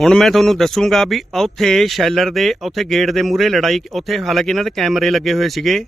ਹੁਣ ਮੈਂ ਤੁਹਾਨੂੰ ਦੱਸੂਗਾ ਵੀ ਉੱਥੇ ਸ਼ੈਲਰ ਦੇ, ਉੱਥੇ ਗੇਟ ਦੇ ਮੂਹਰੇ ਲੜਾਈ, ਉੱਥੇ ਹਾਲਾਂਕਿ ਇਹਨਾਂ ਦੇ ਕੈਮਰੇ ਲੱਗੇ ਹੋਏ ਸੀਗੇ,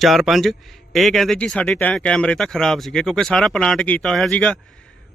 ਚਾਰ ਪੰਜ। ਇਹ ਕਹਿੰਦੇ ਜੀ ਸਾਡੇ ਟੈ- ਕੈਮਰੇ ਤਾਂ ਖਰਾਬ ਸੀਗੇ ਕਿਉਂਕਿ ਸਾਰਾ ਪਲਾਂਟ ਕੀਤਾ ਹੋਇਆ ਸੀਗਾ।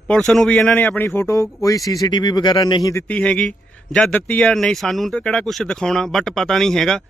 ਪੁਲਿਸ ਨੂੰ ਵੀ ਇਹਨਾਂ ਨੇ ਆਪਣੀ ਫੋਟੋ ਕੋਈ ਸੀਸੀਟੀਵੀ ਵਗੈਰਾ ਨਹੀਂ ਦਿੱਤੀ ਹੈਗੀ। ਜਾਂ ਦਿੱਤੀ ਆ, ਨਹੀਂ ਸਾਨੂੰ ਤਾਂ ਕਿਹੜਾ ਕੁਝ ਦਿਖਾਉਣਾ ਬਟ ਪਤਾ ਨਹੀਂ ਹੈਗਾ।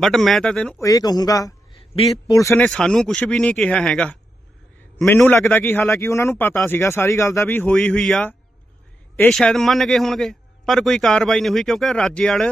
ਬਟ ਮੈਂ ਤਾਂ ਤੈਨੂੰ ਇਹ ਕਹੂੰਗਾ ਵੀ ਪੁਲਿਸ ਨੇ ਸਾਨੂੰ ਕੁਝ ਵੀ ਨਹੀਂ ਕਿਹਾ ਹੈਗਾ। ਮੈਨੂੰ ਲੱਗਦਾ ਕਿ ਹਾਲਾਂਕਿ ਉਹਨਾਂ ਨੂੰ ਪਤਾ ਸੀਗਾ ਸਾਰੀ ਗੱਲ ਦਾ ਵੀ ਹੋਈ ਹੋਈ ਆ। ਇਹ ਸ਼ਾਇਦ ਮੰਨ ਗਏ ਹੋਣਗੇ। ਪਰ ਕੋਈ ਕਾਰਵਾਈ ਨਹੀਂ ਹੋਈ ਕਿਉਂਕਿ ਰਾਜੇਵਾਲ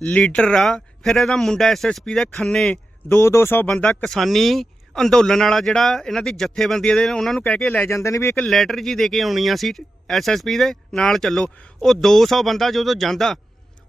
ਲੀਡਰ ਆ। ਫਿਰ ਇਹਦਾ ਮੁੰਡਾ ਐਸਐਸਪੀ ਦੇ ਖੰਨੇ 2-200 ਬੰਦਾ ਕਿਸਾਨੀ ਅੰਦੋਲਨ ਵਾਲਾ ਜਿਹੜਾ ਇਹਨਾਂ ਦੀ ਜਥੇਬੰਦੀ ਦੇ ਉਹਨਾਂ ਨੂੰ ਕਹਿ ਕੇ ਲੈ ਜਾਂਦੇ ਨੇ ਵੀ ਇੱਕ ਲੈਟਰ ਜੀ ਦੇ ਕੇ ਆਉਣੀ ਆ ਸੀ ਐਸਐਸਪੀ ਦੇ ਨਾਲ ਚੱਲੋ। ਉਹ 200 ਬੰਦਾ ਜਦੋਂ ਜਾਂਦਾ,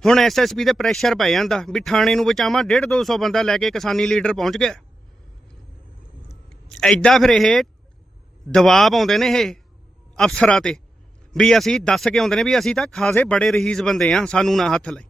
ਹੁਣ ਐਸਐਸਪੀ ਦੇ ਪ੍ਰੈਸ਼ਰ ਪੈ ਜਾਂਦਾ ਵੀ ਥਾਣੇ ਨੂੰ ਬਚਾਵਾਂ 1.5 200 ਬੰਦਾ ਲੈ ਕੇ ਕਿਸਾਨੀ ਲੀਡਰ ਪਹੁੰਚ ਗਿਆ। ਐਦਾਂ ਫਿਰ ਇਹ ਦਬਾਅ ਪਾਉਂਦੇ ਨੇ ਇਹ ਅਫਸਰਾਂ ਤੇ। ਵੀ ਅਸੀਂ ਦੱਸ ਕੇ ਆਉਂਦੇ ਨੇ ਵੀ ਅਸੀਂ ਤਾਂ ਖਾਸੇ ਬੜੇ ਰਹੀਸ ਬੰਦੇ ਆ, ਸਾਨੂੰ ਨਾ ਹੱਥ ਲਾਈ।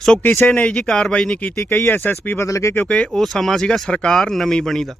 ਸੋ ਕਿਸੇ ਨੇ ਜੀ ਕਾਰਵਾਈ ਨਹੀਂ ਕੀਤੀ, ਕਈ ਐਸਐਸਪੀ ਬਦਲ ਗਏ ਕਿਉਂਕਿ ਉਹ ਸਮਾਂ ਸੀਗਾ ਸਰਕਾਰ ਨਵੀਂ ਬਣੀ ਦਾ।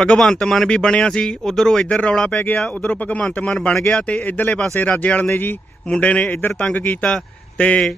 ਭਗਵੰਤ ਮਾਨ ਵੀ ਬਣਿਆ ਸੀ, ਉਧਰੋਂ ਇੱਧਰ ਰੌਲਾ ਪੈ ਗਿਆ, ਉਧਰੋਂ ਭਗਵੰਤ ਮਾਨ ਬਣ ਗਿਆ ਤੇ ਇਧਰਲੇ ਪਾਸੇ ਰਾਜੇਵਾਲ ਨੇ ਜੀ, ਮੁੰਡੇ ਨੇ ਇੱਧਰ ਤੰਗ ਕੀਤਾ ਤੇ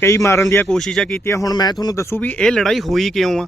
ਕਈ ਮਾਰਨ ਦੀਆਂ ਕੋਸ਼ਿਸ਼ਾਂ ਕੀਤੀਆਂ। ਹੁਣ ਮੈਂ ਤੁਹਾਨੂੰ ਦੱਸੂ ਵੀ ਇਹ ਲੜਾਈ ਹੋਈ ਕਿਉਂ ਆ?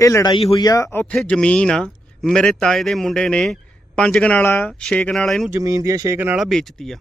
ਇਹ ਲੜਾਈ ਹੋਈ ਆ, ਉੱਥੇ ਜ਼ਮੀਨ ਆ, ਮੇਰੇ ਤਾਏ ਦੇ ਮੁੰਡੇ ਨੇ ਪੰਜ ਕਨਾਲਾ, ਛੇ ਕਨਾਲਾ, ਇਹਨੂੰ ਜ਼ਮੀਨ ਦੀ ਆ, ਛੇ ਕਨਾਲਾ ਵੇਚਤੀ ਆ।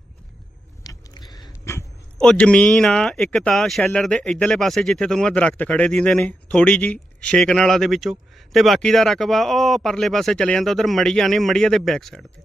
ਉਹ ਜ਼ਮੀਨ ਆ, ਇੱਕ ਤਾਂ ਸ਼ੈਲਰ ਦੇ ਇਧਰਲੇ ਪਾਸੇ ਜਿੱਥੇ ਤੁਹਾਨੂੰ ਆ ਦਰਖਤ ਖੜੇ ਦਿੰਦੇ ਨੇ ਥੋੜੀ ਜੀ ਛੇ ਕਨਾਲਾ ਦੇ ਵਿੱਚੋਂ। ਤੇ ਬਾਕੀ ਦਾ ਰਕਬਾ, ਉਹ ਪਰਲੇ ਪਾਸੇ ਚਲੇ ਜਾਂਦਾ, ਉਧਰ ਮੜੀਆਂ ਨੇ, ਮੜੀਆਂ ਦੇ ਬੈਕ ਸਾਈਡ ਤੇ।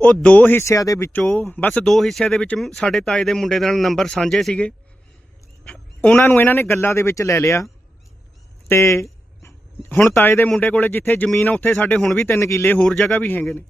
ਉਹ ਦੋ ਹਿੱਸਿਆਂ ਦੇ ਵਿੱਚੋਂ, ਬਸ ਦੋ ਹਿੱਸਿਆਂ ਦੇ ਵਿੱਚ ਸਾਡੇ ਤਾਏ ਦੇ ਮੁੰਡੇ ਦੇ ਨਾਲ ਨੰਬਰ ਸਾਂਝੇ ਸੀਗੇ। ਉਹਨਾਂ ਨੂੰ ਇਹਨਾਂ ਨੇ ਗੱਲਾਂ ਦੇ ਵਿੱਚ ਲੈ ਲਿਆ। ਤੇ ਹੁਣ ਤਾਏ ਦੇ ਮੁੰਡੇ ਕੋਲੇ ਜਿੱਥੇ ਜ਼ਮੀਨ ਆ, ਉੱਥੇ ਸਾਡੇ ਹੁਣ ਵੀ 3 ਕਿੱਲੇ, ਹੋਰ ਜਗ੍ਹਾ ਵੀ ਹੈਗੇ ਨੇ।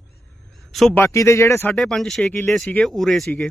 ਸੋ ਬਾਕੀ ਦੇ ਜਿਹੜੇ 5.5 6 ਕਿੱਲੇ ਸੀਗੇ, ਉਰੇ ਸੀਗੇ।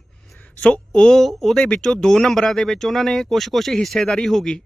ਸੋ ਉਹ, ਉਹਦੇ ਵਿੱਚੋਂ ਦੋ ਨੰਬਰਾਂ ਦੇ ਵਿੱਚ ਉਹਨਾਂ ਨੇ ਕੁਝ ਕੁਝ ਹਿੱਸੇਦਾਰੀ ਹੋ ਗਈ।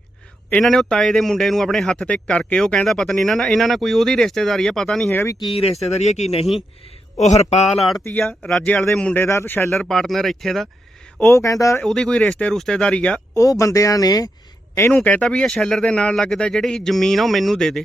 ਇਹਨਾਂ ਨੇ ਉਹ ਤਾਏ ਦੇ ਮੁੰਡੇ ਨੂੰ ਆਪਣੇ ਹੱਥ ਤੇ ਕਰਕੇ ਉਹ ਕਹਿੰਦਾ, ਪਤਾ ਨਹੀਂ, ਇਹਨਾਂ ਨਾਲ ਇਹਨਾਂ ਨਾਲ ਕੋਈ ਉਹਦੀ ਰਿਸ਼ਤੇਦਾਰੀ ਆ, ਪਤਾ ਨਹੀਂ ਹੈਗਾ ਵੀ ਕੀ ਰਿਸ਼ਤੇਦਾਰੀ ਹੈ ਕੀ ਨਹੀਂ। ਉਹ ਹਰਪਾਲ ਆੜਤੀ ਆ, ਰਾਜੇ ਰਾਜੇਵਾਲ ਦੇ ਮੁੰਡੇ ਦਾ, ਸ਼ੈਲਰ ਪਾਰਟਨਰ ਇੱਥੇ ਦਾ। ਉਹ ਕਹਿੰਦਾ, ਉਹਦੀ ਕੋਈ ਰਿਸ਼ਤੇ ਰੁਸ਼ਤੇਦਾਰੀ ਆ। ਉਹ ਬੰਦਿਆਂ ਨੇ ਇਹਨੂੰ ਕਹਿਤਾ ਵੀ ਇਹ ਸ਼ੈਲਰ ਦੇ ਨਾਲ ਲੱਗਦਾ ਜਿਹੜੀ ਜ਼ਮੀਨ ਆ ਉਹ ਮੈਨੂੰ ਦੇ ਦੇ।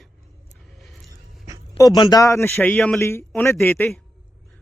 ਉਹ ਬੰਦਾ ਨਸ਼ਈ ਅਮਲੀ, ਉਹਨੇ ਦੇਤੇ।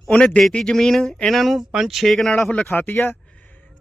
ਉਹਨੇ ਦੇਤੀ ਜ਼ਮੀਨ, ਇਹਨਾਂ ਨੂੰ ਪੰਜ ਛੇ ਕਨਾਲਾ ਉਹ ਲਿਖਾਤੀ ਆ।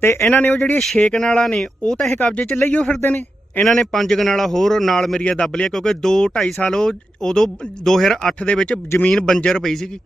ਤੇ ਇਹਨਾਂ ਨੇ ਉਹ ਜਿਹੜੀ ਛੇ ਕਨਾਲਾ ਨੇ, ਉਹ ਤਾਂ ਇਹ ਕਬਜ਼ੇ 'ਚ ਲਈਓ ਫਿਰਦੇ ਨੇ। ਇਹਨਾਂ ਨੇ ਪੰਜ ਕਨਾਲਾ ਹੋਰ ਨਾਲ ਮੇਰੀਆ ਦੱਬ ਲਿਆ ਕਿਉਂਕਿ 2 2.5 ਸਾਲ ਉਹ, ਉਦੋਂ 2008 ਦੇ ਵਿੱਚ ਜ਼ਮੀਨ ਬੰਜਰ ਪਈ ਸੀਗੀ।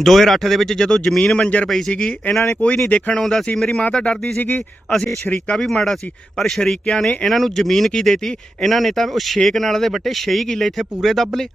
2008 ਦੇ ਵਿੱਚ ਜਦੋਂ ਜ਼ਮੀਨ ਮੰਜਰ ਪਈ ਸੀਗੀ, ਇਹਨਾਂ ਨੇ ਕੋਈ ਨਹੀਂ ਦੇਖਣ ਆਉਂਦਾ ਸੀ। ਮੇਰੀ ਮਾਂ ਤਾਂ ਡਰਦੀ ਸੀਗੀ। ਅਸੀਂ ਸ਼ਰੀਕਾ ਵੀ ਮਾੜਾ ਸੀ, ਪਰ ਸ਼ਰੀਕਿਆਂ ਨੇ ਇਹਨਾਂ ਨੂੰ ਜ਼ਮੀਨ ਕੀ ਦੇਤੀ? ਇਹਨਾਂ ਨੇ ਤਾਂ ਉਹ ਛੇ ਕਨਾਲਾਂ ਦੇ ਬੱਟੇ 6 ਕਿੱਲੇ ਇੱਥੇ ਪੂਰੇ ਦੱਬ ਲਏ।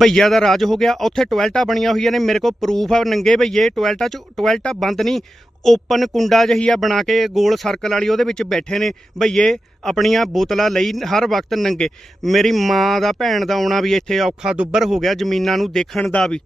ਭਈਆ ਦਾ ਰਾਜ ਹੋ ਗਿਆ। ਉੱਥੇ ਟੋਇਲਟਾਂ ਬਣੀਆਂ ਹੋਈਆਂ ਨੇ। ਮੇਰੇ ਕੋਲ ਪ੍ਰੂਫ ਆ ਨੰਗੇ ਭਈਏ। ਟੋਇਲਟਾਂ ਚ ਟੋਇਲਟਾਂ ਬੰਦ ਨਹੀਂ। ਓਪਨ ਕੁੰਡਾ ਜਹੀ ਆ ਬਣਾ ਕੇ ਗੋਲ ਸਰਕਲ ਵਾਲੀ ਉਹਦੇ ਵਿੱਚ ਬੈਠੇ ਨੇ। ਭਈਏ, ਆਪਣੀਆਂ ਬੋਤਲਾਂ ਲਈ ਹਰ ਵਕਤ ਨੰਗੇ। ਮੇਰੀ ਮਾਂ ਦਾ ਭੈਣ ਦਾ ਆਉਣਾ ਵੀ ਇੱਥੇ ਔਖਾ ਦੁੱਬਰ ਹੋ ਗਿਆ ਜ਼ਮੀਨਾਂ ਨੂੰ ਦੇਖਣ ਦਾ ਵੀ।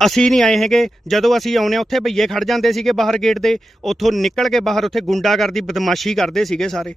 ਅਸੀਂ ਨਹੀਂ ਆਏ ਹੈਗੇ। ਜਦੋਂ ਅਸੀਂ ਆਉਨੇ ਉੱਥੇ ਭਈਏ ਖੜ ਜਾਂਦੇ ਸੀਗੇ ਬਾਹਰ ਗੇਟ ਦੇ ਉੱਥੋਂ ਨਿਕਲ ਕੇ ਬਾਹਰ ਉੱਥੇ ਗੁੰਡਾਗਰਦੀ, ਬਦਮਾਸ਼ੀ ਕਰਦੇ ਸੀਗੇ ਸਾਰੇ।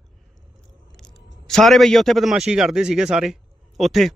ਸਾਰੇ ਭਈਏ ਉੱਥੇ ਬਦਮਾਸ਼ੀ ਕਰਦੇ ਸੀਗੇ ਸਾਰੇ। ਉੱਥੇ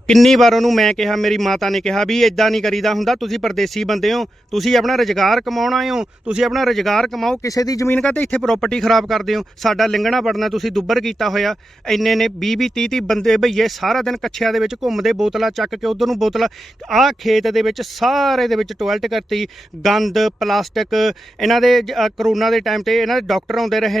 ਕਿੰਨੀ ਵਾਰ ਉਹਨੂੰ ਮੈਂ ਕਿਹਾ, ਮੇਰੀ ਮਾਤਾ ਨੇ ਕਿਹਾ ਵੀ ਇਦਾਂ ਨਹੀਂ ਕਰੀਦਾ ਹੁੰਦਾ, ਤੁਸੀਂ ਪਰਦੇਸੀ ਬੰਦੇ ਹੋ, ਤੁਸੀਂ ਆਪਣਾ ਰੁਜ਼ਗਾਰ ਕਮਾਉਣ ਆਏ ਹੋ, ਤੁਸੀਂ ਆਪਣਾ ਰੁਜ਼ਗਾਰ ਕਮਾਓ, ਕਿਸੇ ਦੀ ਜ਼ਮੀਨ ਕਾ ਤੇ ਇੱਥੇ ਪ੍ਰਾਪਰਟੀ ਖਰਾਬ ਕਰਦੇ ਹੋ, ਸਾਡਾ ਲਿੰਗਣਾ ਵੜਨਾ ਤੁਸੀਂ ਦੁੱਬਰ ਕੀਤਾ ਹੋਇਆ, ਇੰਨੇ ਨੇ 20 20 30 30 ਬੰਦੇ ਭਈਏ ਸਾਰਾ ਦਿਨ ਕੱਛਿਆਂ ਦੇ ਵਿੱਚ ਘੁੰਮਦੇ ਬੋਤਲਾਂ ਚੱਕ ਕੇ ਉਧਰ ਨੂੰ ਬੋਤਲਾਂ, ਆਹ ਖੇਤ ਦੇ ਵਿੱਚ ਸਾਰੇ ਦੇ ਵਿੱਚ ਟੋਇਲਟ ਕਰਤੀ, ਗੰਦ ਪਲਾਸਟਿਕ ਇਹਨਾਂ ਦੇ ਕਰੋਨਾ ਦੇ ਟਾਈਮ ਤੇ ਇਹਨਾਂ ਦੇ ਡਾਕਟਰ ਆਉਂਦੇ ਰਹੇ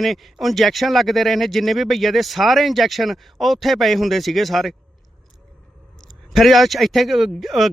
ਨੇ ਇੰਜੈਕਸ਼ਨ ਲੱਗਦੇ ਰਹੇ ਨੇ, ਜਿੰਨੇ ਵੀ ਭਈਏ ਦੇ ਸਾਰੇ ਇੰਜੈਕਸ਼ਨ ਉਹ ਉੱਥੇ ਪਏ ਹੁੰਦੇ ਸੀਗੇ ਸਾਰੇ। ਫਿਰ ਇੱਥੇ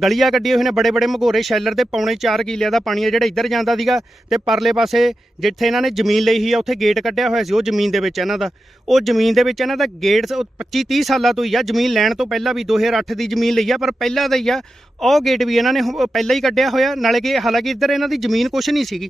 ਗਲੀਆਂ ਕੱਢੀਆਂ ਹੋਏ ਨੇ ਬੜੇ ਬੜੇ ਮਘੋਰੇ ਸ਼ੈਲਰ ਦੇ ਪੌਣੇ 4 ਕਿੱਲਿਆਂ ਦਾ ਪਾਣੀ ਆ ਜਿਹੜਾ ਇੱਧਰ ਜਾਂਦਾ ਸੀਗਾ ਤੇ ਪਰਲੇ ਪਾਸੇ ਜਿੱਥੇ ਇਹਨਾਂ ਨੇ ਜ਼ਮੀਨ ਲਈ ਸੀ, ਆ ਉੱਥੇ ਗੇਟ ਕੱਢਿਆ ਹੋਇਆ ਸੀ, ਉਹ ਜ਼ਮੀਨ ਦੇ ਵਿੱਚ ਇਹਨਾਂ ਦਾ। ਉਹ ਜ਼ਮੀਨ ਦੇ ਵਿੱਚ ਇਹਨਾਂ ਦਾ ਗੇਟ 25 30 ਸਾਲਾਂ ਤੋਂ ਹੀ ਆ, ਜ਼ਮੀਨ ਲੈਣ ਤੋਂ ਪਹਿਲਾਂ ਵੀ 2008 ਦੀ ਜ਼ਮੀਨ ਲਈ ਆ, ਪਰ ਪਹਿਲਾਂ ਦਾ ਹੀ ਆ, ਉਹ ਗੇਟ ਵੀ ਇਹਨਾਂ ਨੇ ਪਹਿਲਾਂ ਹੀ ਕੱਢਿਆ ਹੋਇਆ, ਨਾਲੇ ਕਿ ਹਾਲਾਂਕਿ ਇੱਧਰ ਇਹਨਾਂ ਦੀ ਜ਼ਮੀਨ ਕੁਛ ਨਹੀਂ ਸੀਗੀ।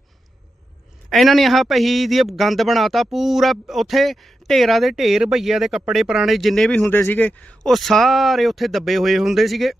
ਇਹਨਾਂ ਨੇ ਆਹ ਪਹੀ ਦੀ ਗੰਦ ਬਣਾਤਾ, ਪੂਰਾ ਉੱਥੇ ਢੇਰਾਂ ਦੇ ਢੇਰ ਭਈਆ ਦੇ ਕੱਪੜੇ ਪੁਰਾਣੇ ਜਿੰਨੇ ਵੀ ਹੁੰਦੇ ਸੀਗੇ, ਉਹ ਸਾਰੇ ਉੱਥੇ ਦੱਬੇ ਹੋਏ ਹੁੰਦੇ ਸੀਗੇ।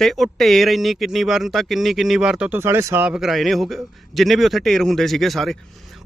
ਤੇ ਉਹ ਢੇਰ ਇੰਨੀ ਕਿੰਨੀ ਵਾਰ ਤਾਂ ਕਿੰਨੀ ਕਿੰਨੀ ਵਾਰ ਤਾਂ ਉੱਥੋਂ ਸਾਲੇ ਸਾਫ਼ ਕਰਾਏ ਨੇ ਉਹ ਜਿੰਨੇ ਵੀ ਉੱਥੇ ਢੇਰ ਹੁੰਦੇ ਸੀਗੇ ਸਾਰੇ।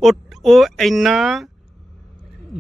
ਉਹ ਉਹ ਇੰਨਾ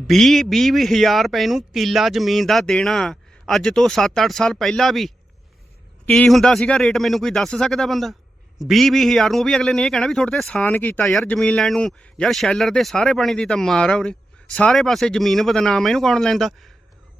20 20 ਹਜ਼ਾਰ ਰੁਪਏ ਨੂੰ ਕਿੱਲਾ ਜ਼ਮੀਨ ਦਾ ਦੇਣਾ, ਅੱਜ ਤੋਂ 7-8 ਸਾਲ ਪਹਿਲਾਂ ਵੀ, ਕੀ ਹੁੰਦਾ ਸੀਗਾ? ਰੇਟ ਮੈਨੂੰ ਕੋਈ ਦੱਸ ਸਕਦਾ ਬੰਦਾ? 20 20 ਹਜ਼ਾਰ ਨੂੰ, ਉਹ ਵੀ ਅਗਲੇ ਨੇ ਇਹ ਕਹਿਣਾ ਵੀ ਤੁਹਾਡੇ ਤੇ ਸਾਨ ਕੀਤਾ ਯਾਰ ਜ਼ਮੀਨ ਲੈਣ ਨੂੰ। ਯਾਰ ਸ਼ੈਲਰ ਦੇ ਸਾਰੇ ਪਾਣੀ ਦੀ ਤਾਂ ਮਾਰ ਆ ਉਰੇ। ਸਾਰੇ ਪਾਸੇ ਜ਼ਮੀਨ ਬਦਨਾਮ ਇਹਨੂੰ ਕੌਣ ਲੈਂਦਾ?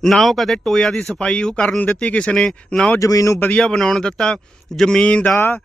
ਨਾ ਉਹ ਕਦੇ ਟੋਇਆ ਦੀ ਸਫ਼ਾਈ ਉਹ ਕਰਨ ਦਿੱਤੀ ਕਿਸੇ ਨੇ, ਨਾ ਉਹ ਜ਼ਮੀਨ ਨੂੰ ਵਧੀਆ ਬਣਾਉਣ ਦਿੱਤਾ। ਜ਼ਮੀਨ ਦਾ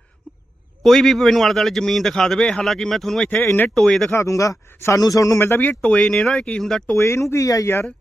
ਕੋਈ ਵੀ ਮੈਨੂੰ ਆਲੇ ਦੁਆਲੇ ਜ਼ਮੀਨ ਦਿਖਾ ਦੇਵੇ, ਹਾਲਾਂਕਿ ਮੈਂ ਤੁਹਾਨੂੰ ਇੱਥੇ ਇੰਨੇ ਟੋਏ ਦਿਖਾ ਦੂੰਗਾ। ਸਾਨੂੰ ਸੁਣਨ ਨੂੰ ਮਿਲਦਾ ਵੀ ਇਹ ਟੋਏ ਨੇ ਨਾ ਇਹ ਕੀ ਹੁੰਦਾ? ਟੋਏ ਨੂੰ ਕੀ ਆ ਯਾਰ?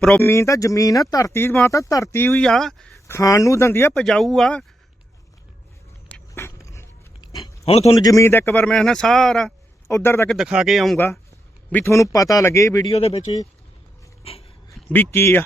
ਪ੍ਰੋਮੀਨ ਤਾਂ ਜ਼ਮੀਨ ਆ, ਧਰਤੀ ਮਾਂ ਤਾਂ ਧਰਤੀ ਹੋਈ ਆ। ਖਾਣ ਨੂੰ ਦੰਦੀ ਆ, ਪਜਾਊ ਆ। ਹੁਣ ਤੁਹਾਨੂੰ ਜ਼ਮੀਨ ਦਾ ਇੱਕ ਵਾਰ ਮੈਂ ਨਾ ਸਾਰਾ ਉਧਰ ਤੱਕ ਦਿਖਾ ਕੇ ਆਉਂਗਾ ਵੀ ਤੁਹਾਨੂੰ ਪਤਾ ਲੱਗੇ ਵੀਡੀਓ ਦੇ ਵਿੱਚ ਵੀ ਕੀ ਆ।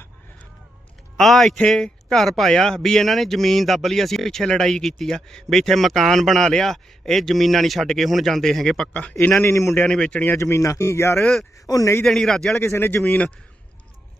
ਆ ਇੱਥੇ ਘਰ ਪਾਇਆ ਵੀ ਇਹਨਾਂ ਨੇ ਜ਼ਮੀਨ ਦੱਬ ਲਈ, ਅਸੀਂ ਪਿੱਛੇ ਲੜਾਈ ਕੀਤੀ ਆ ਵੀ ਇੱਥੇ ਮਕਾਨ ਬਣਾ ਲਿਆ, ਇਹ ਜ਼ਮੀਨਾਂ ਨਹੀਂ ਛੱਡ ਕੇ ਹੁਣ ਜਾਂਦੇ ਹੈਗੇ ਪੱਕਾ। ਇਹਨਾਂ ਨੇ ਨਹੀਂ ਮੁੰਡਿਆਂ ਨੇ ਵੇਚਣੀਆਂ ਜ਼ਮੀਨਾਂ। ਯਾਰ, ਉਹ ਨਹੀਂ ਦੇਣੀ ਰਾਜੇ ਵਾਲੇ ਕਿਸੇ ਨੇ ਜ਼ਮੀਨ।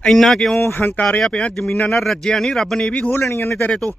ਇੰਨਾ ਕਿਉਂ ਹੰਕਾਰਿਆ ਪਿਆ, ਜ਼ਮੀਨਾਂ ਨਾਲ ਰੱਜਿਆ ਨਹੀਂ, ਰੱਬ ਨੇ ਵੀ ਖੋਹ ਲੈਣੀਆਂ ਨੇ ਤੇਰੇ ਤੋਂ।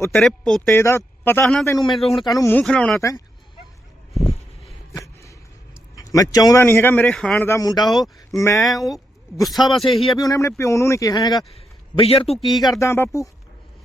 ਉਹ ਤੇਰੇ ਪੋਤੇ ਦਾ ਪਤਾ ਨਾ ਤੈਨੂੰ ਮੈਨੂੰ ਹੁਣ ਕਾਹਨੂੰ ਮੂੰਹ ਖਿਲਾਉਣਾ ਤੈਂ? ਮੈਂ ਚਾਹੁੰਦਾ ਨਹੀਂ ਹੈਗਾ ਮੇਰੇ ਹਾਣ ਦਾ ਮੁੰਡਾ ਉਹ। ਮੈਂ ਉਹ ਗੁੱਸਾ ਬਸ ਇਹੀ ਆ ਵੀ ਉਹਨੇ ਆਪਣੇ ਪਿਓ ਨੂੰ ਨਹੀਂ ਕਿਹਾ ਹੈਗਾ। ਬਈ ਯਾਰ ਤੂੰ ਕੀ ਕਰਦਾ ਬਾਪੂ?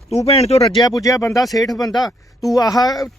ਤੂੰ ਭੈਣ ਚੋਂ ਰੱਜਿਆ ਪੁੱਜਿਆ ਬੰਦਾ, ਸੇਠ ਬੰਦਾ। ਤੂੰ ਆਹ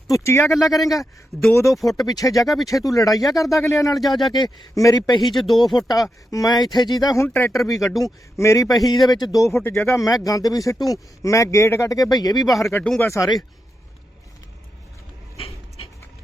ਟੁੱਚੀਆਂ ਗੱਲਾਂ ਕਰੇਗਾ? ਦੋ ਦੋ ਫੁੱਟ ਪਿੱਛੇ, ਜਗ੍ਹਾ ਪਿੱਛੇ ਤੂੰ ਲੜਾਈਆਂ ਕਰਦਾ ਅਗਲਿਆਂ ਨਾਲ ਜਾ ਜਾ ਕੇ। ਮੇਰੀ ਪਹੀ 'ਚ 2 ਫੁੱਟ ਆ। ਮੈਂ ਇੱਥੇ ਜਿਹਦਾ ਹੁਣ ਟਰੈਕਟਰ ਵੀ ਕੱਢੂ। ਮੇਰੀ ਪਹੀ ਦੇ ਵਿੱਚ 2 ਫੁੱਟ ਜਗ੍ਹਾ, ਮੈਂ ਗੰਦ ਵੀ ਸਿੱਟੂ। ਮੈਂ ਗੇਟ ਕੱਢ ਕੇ ਭਈਏ ਵੀ ਬਾਹਰ ਕੱਢੂਗਾ ਸਾਰੇ।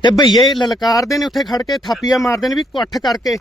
ਤੇ ਭਈਏ ਲਲਕਾਰਦੇ ਨੇ ਉੱਥੇ ਖੜ ਕੇ, ਥਾਪੀਆਂ ਮਾਰਦੇ ਨੇ ਵੀ ਇਕੱਠ ਕਰਕੇ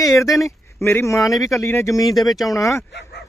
ਘੇਰਦੇ ਨੇ। ਮੇਰੀ ਮਾਂ ਨੇ ਵੀ ਕੱਲੀ ਨੇ ਜ਼ਮੀਨ ਦੇ ਵਿੱਚ ਆਉਣਾ।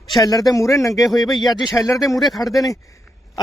ਸ਼ੈਲਰ ਦੇ ਮੂਹਰੇ ਨੰਗੇ ਹੋਏ ਭਈ, ਅੱਜ ਸ਼ੈਲਰ ਦੇ ਮੂਹਰੇ ਖੜਦੇ ਨੇ।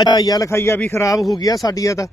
ਅੱਜ ਆਈਆ ਲਿਖਾਈਆ ਵੀ ਖਰਾਬ ਹੋ ਗਿਆ ਸਾਡੀ ਆ ਤਾਂ।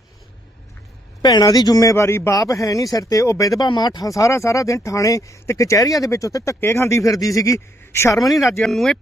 ਭੈਣਾਂ ਦੀ ਜ਼ਿੰਮੇਵਾਰੀ, ਬਾਪ ਹੈ ਨਹੀਂ ਸਿਰ ਤੇ, ਉਹ ਵਿਧਵਾ ਮਾਂ ਠਾ- ਸਾਰਾ ਸਾਰਾ ਦਿਨ ਥਾਣੇ ਤੇ ਕਚਹਿਰੀਆਂ ਦੇ ਵਿੱਚ ਉੱਤੇ ਧੱਕੇ ਖਾਂਦੀ ਫਿਰਦੀ ਸੀਗੀ। ਸ਼ਰਮ ਨਹੀਂ ਰਾਜਿਆਂ ਨੂੰ ਇਹ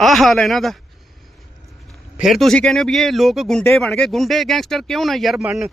ਆਹ ਹਾਲ ਹੈ ਇਹਨਾਂ ਦਾ। ਫਿਰ ਤੁਸੀਂ ਕਹਿੰਦੇ ਹੋ ਵੀ ਇਹ ਲੋਕ ਗੁੰਡੇ ਬਣ ਗਏ। ਗੁੰਡੇ ਗੈਂਗਸਟਰ ਕਿਉਂ ਨਾ ਯਾਰ ਬਣਨ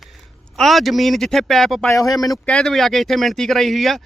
ਆਹ ਜ਼ਮੀਨ ਜਿੱਥੇ ਪੈਪ ਪਾਇਆ ਹੋਇਆ, ਮੈਨੂੰ ਕਹਿ ਦੇਵੇ ਆ ਕੇ ਇੱਥੇ ਮਿਹਨਤੀ ਕਰਾਈ ਹੋਈ ਆ।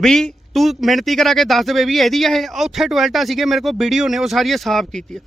ਵੀ ਤੂੰ ਮਿਹਨਤੀ ਕਰਾ ਕੇ ਦੱਸ ਦੇਵੇ ਵੀ ਇਹਦੀ ਆ ਇਹ। ਉੱਥੇ ਟੋਇਲਟਾਂ ਸੀਗੇ, ਮੇਰੇ ਕੋਲ ਵੀਡੀਓ ਨੇ, ਉਹ ਸਾਰੀਆਂ ਸਾਫ਼ ਕੀਤੀ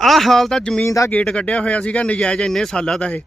ਆਹ ਹਾਲ ਤਾਂ ਜ਼ਮੀਨ ਦਾ ਗੇਟ ਕੱਢਿਆ ਹੋਇਆ ਸੀਗਾ, ਨਜਾਇਜ਼ ਇੰਨੇ ਸਾਲਾਂ ਦਾ ਇਹ।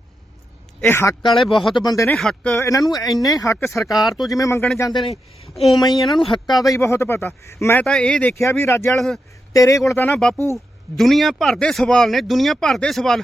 ਇਹ ਹੱਕ ਵਾਲੇ ਬਹੁਤ ਬੰਦੇ ਨੇ, ਹੱਕ ਇਹਨਾਂ ਨੂੰ ਇੰਨੇ ਹੱਕ ਸਰਕਾਰ ਤੋਂ ਜਿਵੇਂ ਮੰਗਣ ਜਾਂਦੇ ਨੇ, ਉਵੇਂ ਹੀ ਇਹਨਾਂ ਨੂੰ ਹੱਕਾਂ ਦਾ ਹੀ ਬਹੁਤ ਪਤਾ। ਮੈਂ ਤਾਂ ਇਹ ਦੇਖਿਆ ਵੀ ਰਾਜੇ ਵਾਲਾ, ਤੇਰੇ ਕੋਲ ਤਾਂ ਨਾ ਬਾਪੂ ਦੁਨੀਆ ਭਰ ਦੇ ਸਵਾਲ ਨੇ, ਦੁਨੀਆ ਭਰ ਦੇ ਸਵਾਲ।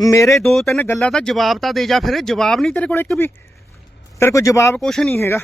ਮੇਰੇ ਦੋ ਤਿੰਨ ਗੱਲਾਂ ਦਾ ਜਵਾਬ ਤਾਂ ਦੇ ਜਾ ਫਿਰ, ਜਵਾਬ ਨਹੀਂ ਤੇਰੇ ਕੋਲ ਇੱਕ ਵੀ। ਤੇਰੇ ਕੋਲ ਜਵਾਬ ਕੁਛ ਨਹੀਂ ਹੈਗਾ।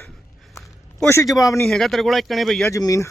ਕੁਛ ਜਵਾਬ ਨਹੀਂ ਹੈਗਾ ਤੇਰੇ ਕੋਲ ਇੱਕ ਨੇ ਭਈਆ ਜ਼ਮੀਨ।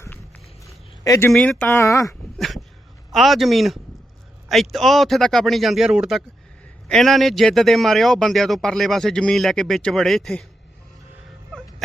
ਇਹ ਜ਼ਮੀਨ ਤਾਂ ਆ ਜ਼ਮੀਨ, ਇੱਥ- ਉਹ ਉੱਥੇ ਤੱਕ ਆਪਣੀ ਜਾਂਦੀ ਆ, ਰੋਡ ਤੱਕ। ਇਹਨਾਂ ਨੇ ਜਿੱਦ ਦੇ ਮਾਰਿਆ, ਉਹ ਬੰਦਿਆਂ ਤੋਂ ਪਰਲੇ ਪਾਸੇ ਜ਼ਮੀਨ ਲੈ ਕੇ ਵਿੱਚ ਵੜੇ ਇੱਥੇ।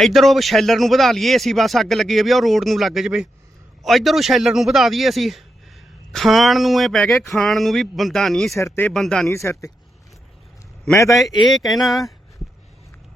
ਇੱਧਰ ਉਹ ਸ਼ੈਲਰ ਨੂੰ ਵਧਾ ਲਈਏ ਅਸੀਂ, ਬਸ ਅੱਗ ਲੱਗੀ ਹੈ ਵੀ ਉਹ ਰੋਡ ਨੂੰ ਲੱਗ ਜਵੇ। ਇੱਧਰ ਉਹ ਸ਼ੈਲਰ ਨੂੰ ਵਧਾ ਦਈਏ ਅਸੀਂ। ਖਾਣ ਨੂੰ ਇਹ ਪੈ ਗਏ, ਖਾਣ ਨੂੰ ਵੀ ਬੰਦਾ ਨਹੀਂ ਸਿਰ ਤੇ, ਬੰਦਾ ਨਹੀਂ ਸਿਰ ਤੇ। ਮੈਂ ਤਾਂ ਇਹ ਕਹਿਣਾ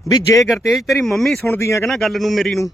ਵੀ ਜੇ ਗਰਤੇਜ ਤੇਰੀ ਮੰਮੀ ਸੁਣਦੀ ਆ ਕਿ ਨਾ ਗੱਲ ਨੂੰ ਮੇਰੀ ਨੂੰ,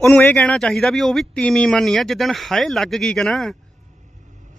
ਉਹਨੂੰ ਇਹ ਕਹਿਣਾ ਚਾਹੀਦਾ ਵੀ ਉਹ ਵੀ ਤੀਮੀ ਮੰਨੀ ਆ, ਜਿੱਦਣ ਹਾਏ ਲੱਗ ਗਈ ਕਹਿੰਦਾ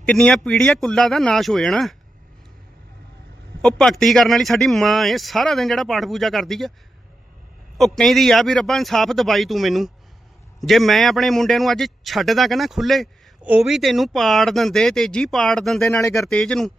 ਕਿੰਨੀਆਂ ਪੀੜੀਆਂ ਕੁੱਲਾ ਦਾ ਨਾਸ਼ ਹੋ ਜਾਣਾ। ਉਹ ਭਗਤੀ ਕਰਨ ਵਾਲੀ ਸਾਡੀ ਮਾਂ ਏ, ਸਾਰਾ ਦਿਨ ਜਿਹੜਾ ਪਾਠ ਪੂਜਾ ਕਰਦੀ ਆ। ਉਹ ਕਹਿੰਦੀ ਆ ਵੀ ਰੱਬਾ ਇਨਸਾਫ ਦਵਾਈ ਤੂੰ ਮੈਨੂੰ। ਜੇ ਮੈਂ ਆਪਣੇ ਮੁੰਡੇ ਨੂੰ ਅੱਜ ਛੱਡਦਾ ਕਹਿੰਦਾ ਨਾ ਖੁੱਲੇ ਉਹ ਵੀ ਤੈਨੂੰ ਪਾੜ ਦਿੰਦੇ, ਤੇਜੀ ਪਾੜ ਦਿੰਦੇ ਨਾਲੇ ਗਰਤੇਜ ਨੂੰ।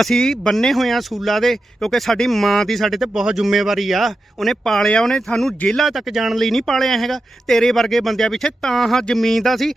ਅਸੀਂ ਬੰਨੇ ਹੋਏ ਆ ਸੂਲਾ ਦੇ, ਕਿਉਂਕਿ ਸਾਡੀ ਮਾਂ ਦੀ ਸਾਡੇ ਤੇ ਬਹੁਤ ਜ਼ਿੰਮੇਵਾਰੀ ਆ। ਉਹਨੇ ਪਾਲਿਆ, ਉਹਨੇ ਸਾਨੂੰ ਜੇਲ੍ਹਾਂ ਤੱਕ ਜਾਣ ਲਈ ਨਹੀਂ ਪਾਲਿਆ ਹੈਗਾ। ਤੇਰੇ ਵਰਗੇ ਬੰਦਿਆਂ ਪਿੱਛੇ ਤਾਂ ਹਾਂ ਜ਼ਮੀਨ ਦਾ ਸੀ,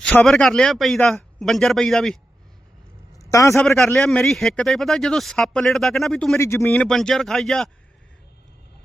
ਸਬਰ ਕਰ ਲਿਆ ਪਈ ਦਾ, ਬੰਜਰ ਪਈ ਦਾ ਵੀ। ਤਾਂ ਸਬਰ ਕਰ ਲਿਆ, ਮੇਰੀ ਹਿੱਕ ਤੇ ਪਤਾ ਜਦੋਂ ਸੱਪ ਲੜਦਾ ਕਹਿੰਦਾ ਵੀ ਤੂੰ ਮੇਰੀ ਜ਼ਮੀਨ ਬੰਜਰ ਖਾਈ ਜਾ।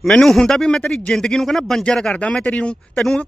ਮੈਨੂੰ ਹੁੰਦਾ ਵੀ ਮੈਂ ਤੇਰੀ ਜ਼ਿੰਦਗੀ ਨੂੰ ਕਹਿੰਦਾ ਬੰਜਰ ਕਰਦਾ ਮੈਂ ਤੇਰੀ ਨੂੰ। ਤੈਨੂੰ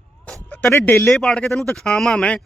ਤੇਰੇ ਡੇਲੇ ਪਾੜ ਕੇ ਤੈਨੂੰ ਦਿਖਾਵਾਂ ਮੈਂ।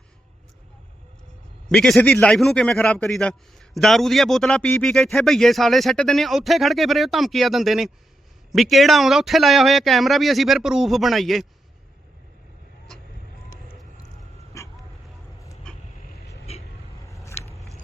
ਵੀ ਕਿਸੇ ਦੀ ਲਾਈਫ ਨੂੰ ਕਿਵੇਂ ਖਰਾਬ ਕਰੀਦਾ। दारू ਦੀਆਂ ਬੋਤਲਾਂ ਪੀ ਪੀ ਕੇ ਇੱਥੇ ਭਈਏ ਸਾਲੇ ਸੱਟਦੇ ਨੇ, ਉੱਥੇ ਖੜ ਕੇ ਫਿਰ ਇਹ ਧਮਕੀਆਂ ਦਿੰਦੇ ਨੇ ਵੀ ਕਿਹੜਾ ਆਉਂਦਾ, ਉੱਥੇ ਲਾਇਆ ਹੋਇਆ ਕੈਮਰਾ ਵੀ ਅਸੀਂ ਫਿਰ ਪ੍ਰੂਫ ਬਣਾਈਏ।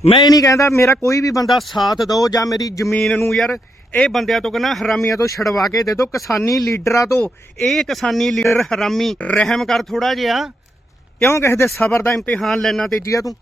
ਮੈਂ ਇਹ ਨਹੀਂ ਕਹਿੰਦਾ ਮੇਰਾ ਕੋਈ ਵੀ ਬੰਦਾ ਸਾਥ ਦਿਓ ਜਾਂ ਮੇਰੀ ਜ਼ਮੀਨ ਨੂੰ ਯਾਰ, ਇਹ ਬੰਦਿਆਂ ਤੋਂ ਕਹਿੰਦਾ ਹਰਾਮੀਆਂ ਤੋਂ ਛਡਵਾ ਕੇ ਦੇ ਦਿਓ, ਕਿਸਾਨੀ ਲੀਡਰਾਂ ਤੋਂ। ਇਹ ਕਿਸਾਨੀ ਲੀਡਰ ਹਰਾਮੀ ਰਹਿਮ ਕਰ ਥੋੜਾ ਜਿਹਾ। ਕਿਉਂ ਕਿਸੇ ਦੇ ਸਬਰ ਦਾ ਇਮਤਿਹਾਨ ਲੈਣਾ ਤੇਜੀਆ ਤੂੰ?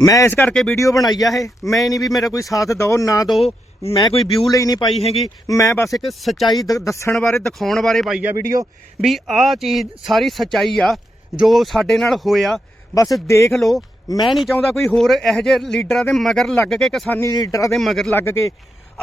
ਮੈਂ ਇਸ ਕਰਕੇ ਵੀਡੀਓ ਬਣਾਈ ਆ ਇਹ। ਮੈਂ ਨਹੀਂ ਵੀ ਮੇਰਾ ਕੋਈ ਸਾਥ ਦਿਓ, ਨਾ ਦਿਓ। ਮੈਂ ਕੋਈ ਵਿਊ ਲਈ ਨਹੀਂ ਪਾਈ ਹੈਗੀ। ਮੈਂ ਬਸ ਇੱਕ ਸੱਚਾਈ ਦ- ਦੱਸਣ ਬਾਰੇ, ਦਿਖਾਉਣ ਬਾਰੇ ਪਾਈ ਆ ਵੀਡੀਓ। ਵੀ ਆਹ ਚੀਜ਼ ਸਾਰੀ ਸੱਚਾਈ ਆ, ਜੋ ਸਾਡੇ ਨਾਲ ਹੋਇਆ। ਬਸ ਦੇਖ ਲਓ। ਮੈਂ ਨਹੀਂ ਚਾਹੁੰਦਾ ਕੋਈ ਹੋਰ ਇਹੋ ਜਿਹੇ ਲੀਡਰਾਂ ਦੇ ਮਗਰ ਲੱਗ ਕੇ, ਕਿਸਾਨੀ ਲੀਡਰਾਂ ਦੇ ਮਗਰ ਲੱਗ ਕੇ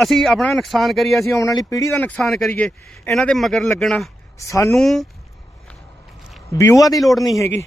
ਅਸੀਂ ਆਪਣਾ ਨੁਕਸਾਨ ਕਰੀਏ, ਅਸੀਂ ਆਉਣ ਵਾਲੀ ਪੀੜ੍ਹੀ ਦਾ ਨੁਕਸਾਨ ਕਰੀਏ। ਇਹਨਾਂ ਦੇ ਮਗਰ ਲੱਗਣਾ ਸਾਨੂੰ ਵਿਊਆਂ ਦੀ ਲੋੜ ਨਹੀਂ ਹੈਗੀ।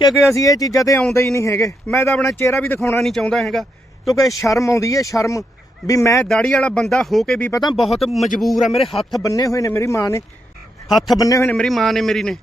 ਕਿਉਂਕਿ ਅਸੀਂ ਇਹ ਚੀਜ਼ਾਂ ਤੇ ਆਉਂਦੇ ਹੀ ਨਹੀਂ ਹੈਗੇ, ਮੈਂ ਤਾਂ ਆਪਣਾ ਚਿਹਰਾ ਵੀ ਦਿਖਾਉਣਾ ਨਹੀਂ ਚਾਹੁੰਦਾ ਹੈਗਾ, ਕਿਉਂਕਿ ਸ਼ਰਮ ਆਉਂਦੀ ਹੈ, ਸ਼ਰਮ ਵੀ ਮੈਂ ਦਾੜੀ ਵਾਲਾ ਬੰਦਾ ਹੋ ਕੇ ਵੀ ਪਤਾ ਬਹੁਤ ਮਜਬੂਰ ਆ, ਮੇਰੇ ਹੱਥ ਬੰਨੇ ਹੋਏ ਨੇ ਮੇਰੀ ਮਾਂ ਨੇ, ਹੱਥ ਬੰਨੇ ਹੋਏ ਨੇ ਮੇਰੀ ਮਾਂ ਨੇ ਮੇਰੀ ਨੇ।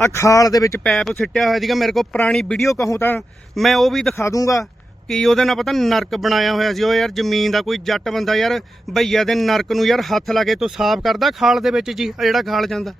ਆ ਖਾਲ ਦੇ ਵਿੱਚ ਪੈਪ ਸਿੱਟਿਆ ਹੋਇਆ ਸੀਗਾ, ਮੇਰੇ ਕੋਲ ਪੁਰਾਣੀ ਵੀਡੀਓ ਕਹੂੰ ਤਾਂ ਮੈਂ ਉਹ ਵੀ ਦਿਖਾ ਦੂੰਗਾ ਕਿ ਉਹਦੇ ਨਾਲ ਪਤਾ ਨਰਕ ਬਣਾਇਆ ਹੋਇਆ ਸੀ, ਉਹ ਯਾਰ ਜ਼ਮੀਨ ਦਾ ਕੋਈ ਜੱਟ ਬੰਦਾ ਯਾਰ, ਭਈਆ ਦੇ ਨਰਕ ਨੂੰ ਯਾਰ ਹੱਥ ਲਾ ਕੇ ਤੂੰ ਸਾਫ਼ ਕਰਦਾ ਖਾਲ ਦੇ ਵਿੱਚ ਜੀ ਜਿਹੜਾ ਖਾਲ ਜਾਂਦਾ।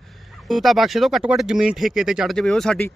ਤੂੰ ਤਾਂ ਬਖਸ਼ ਦੋ, ਘੱਟੋ ਘੱਟ ਜ਼ਮੀਨ ਠੇਕੇ ਤੇ ਚੜ ਜਾਵੇ ਉਹ ਸਾਡੀ।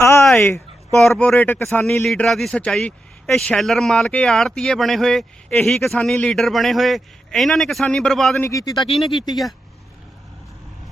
ਆਏ ਕਾਰਪੋਰੇਟ ਕਿਸਾਨੀ ਲੀਡਰਾਂ ਦੀ ਸਚਾਈ। ਇਹ ਸ਼ੈਲਰ ਮਾਲਕੇ ਆੜਤੀਏ ਬਣੇ ਹੋਏ, ਇਹੀ ਕਿਸਾਨੀ ਲੀਡਰ ਬਣੇ ਹੋਏ। ਇਹਨਾਂ ਨੇ ਕਿਸਾਨੀ ਬਰਬਾਦ ਨਹੀਂ ਕੀਤੀ ਤਾਂ ਕਿਹਨੇ ਕੀਤੀ ਆ?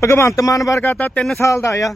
ਭਗਵੰਤ ਮਾਨ ਵਰਗਾ ਤਾਂ 3 ਸਾਲ ਦਾ ਆ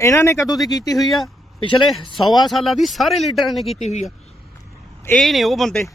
ਇਹਨਾਂ ਨੇ ਕਦੋਂ ਦੀ ਕੀਤੀ ਹੋਈ ਆ? ਪਿਛਲੇ 100 ਸਾਲਾਂ ਦੀ ਸਾਰੇ ਲੀਡਰਾਂ ਨੇ ਕੀਤੀ ਹੋਈ ਆ। ਇਹ ਨੇ ਉਹ ਬੰਦੇ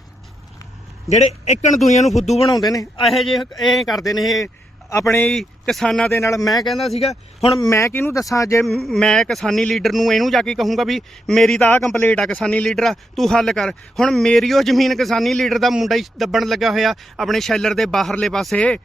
ਜਿਹੜੇ ਇੱਕਣ ਦੁਨੀਆ ਨੂੰ ਫੁੱਦੂ ਬਣਾਉਂਦੇ ਨੇ। ਇਹੋ ਜਿਹੇ, ਇਹ ਕਰਦੇ ਨੇ ਇਹ ਆਪਣੇ ਕਿਸਾਨਾਂ ਦੇ ਨਾਲ ਮੈਂ ਕਹਿੰਦਾ ਸੀਗਾ, ਹੁਣ ਮੈਂ ਕਿਹਨੂੰ ਦੱਸਾਂ ਜੇ ਮੈਂ ਕਿਸਾਨੀ ਲੀਡਰ ਨੂੰ ਇਹਨੂੰ ਜਾ ਕੇ ਕਹੂੰਗਾ ਵੀ ਮੇਰੀ ਤਾਂ ਆਹ ਕੰਪਲੀਟ ਆ ਕਿਸਾਨੀ ਲੀਡਰ ਆ, ਤੂੰ ਹੱਲ ਕਰ। ਹੁਣ ਮੇਰੀ ਉਹ ਜ਼ਮੀਨ ਕਿਸਾਨੀ ਲੀਡਰ ਦਾ ਮੁੰਡਾ ਹੀ ਦੱਬਣ ਲੱਗਾ ਹੋਇਆ, ਆਪਣੇ ਸ਼ੈਲਰ ਦੇ ਬਾਹਰਲੇ ਪਾਸੇ।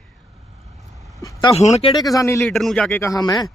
ਤਾਂ ਹੁਣ ਕਿਹੜੇ ਕਿਸਾਨੀ ਲੀਡਰ ਨੂੰ ਜਾ ਕੇ ਕਹਾਂ ਮੈਂ?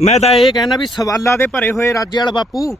ਮੈਂ ਤਾਂ ਇਹ ਕਹਿਣਾ ਵੀ ਸਵਾਲਾਂ ਦੇ ਭਰੇ ਹੋਏ ਰਾਜੇ ਵਾਲਾ ਬਾਪੂ।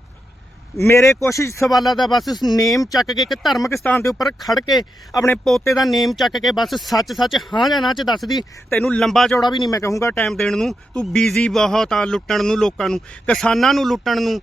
ਮੇਰੇ ਕੁਛ ਸਵਾਲਾਂ ਦਾ ਬਸ ਨੇਮ ਚੱਕ ਕੇ ਇੱਕ ਧਾਰਮਿਕ ਸਥਾਨ ਦੇ ਉੱਪਰ ਖੜ ਕੇ ਆਪਣੇ ਪੋਤੇ ਦਾ ਨੇਮ ਚੱਕ ਕੇ ਬਸ ਸੱਚ ਸੱਚ ਹਾਂ ਜਾਂ ਨਾ ਚ ਦੱਸਦੀ, ਤੈਨੂੰ ਲੰਬਾ ਚੌੜਾ ਵੀ ਨਹੀਂ ਮੈਂ ਕਹੂੰਗਾ ਟਾਈਮ ਦੇਣ ਨੂੰ। ਤੂੰ ਬੀਜ਼ੀ ਬਹੁਤ ਆ ਲੁੱਟਣ ਨੂੰ ਲੋਕਾਂ ਨੂੰ, ਕਿਸਾਨਾਂ ਨੂੰ ਲੁੱਟਣ ਨੂੰ।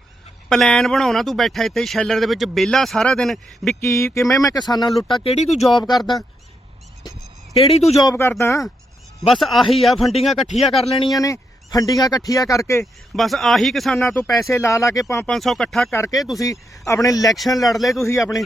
ਪਲਾਨ ਬਣਾਉਣਾ ਤੂੰ ਬੈਠਾ ਇੱਥੇ ਸ਼ੈਲਰ ਦੇ ਵਿੱਚ ਵਿਹਲਾ ਸਾਰਾ ਦਿਨ ਵੀ ਕੀ, ਕਿਵੇਂ ਮੈਂ ਕਿਸਾਨਾਂ ਨੂੰ ਲੁੱਟਾਂ, ਕਿਹੜੀ ਤੂੰ ਜੌਬ ਕਰਦਾ? ਕਿਹੜੀ ਤੂੰ ਜੌਬ ਕਰਦਾ? ਬਸ ਆਹੀ ਆ ਫੰਡਿੰਗਾਂ ਇਕੱਠੀਆਂ ਕਰ ਲੈਣੀਆਂ ਨੇ। ਫੰਡਿੰਗਾਂ ਇਕੱਠੀਆਂ ਕਰਕੇ, ਬਸ ਆਹੀ ਕਿਸਾਨਾਂ ਤੋਂ ਪੈਸੇ ਲਾ ਲਾ ਕੇ 5-500 ਇਕੱਠਾ ਕਰਕੇ ਤੁਸੀਂ ਆਪਣੇ ਇਲੈਕਸ਼ਨ ਲੜ ਲਏ, ਤੁਸੀਂ ਆਪਣੇ,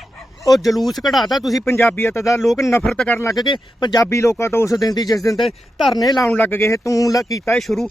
ਉਹ ਜਲੂਸ ਕਢਾਤਾ, ਤੁਸੀਂ ਪੰਜਾਬੀਅਤ ਦਾ ਲੋਕ ਨਫ਼ਰਤ ਕਰਨ ਲੱਗ ਗਏ, ਪੰਜਾਬੀ ਲੋਕਾਂ ਤੋਂ ਉਸ ਦਿਨ ਦੀ, ਜਿਸ ਦਿਨ ਤੇ ਧਰਨੇ ਲਾਉਣ ਲੱਗ ਗਏ, ਤੂੰ ਲ- ਕੀਤਾ ਇਹ ਸ਼ੁਰੂ।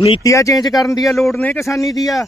ਨੀਤੀਆਂ ਚੇਂਜ ਕਰਨ ਦੀ ਲੋੜ ਨੇ ਕਿਸਾਨੀ ਦੀ ਆ,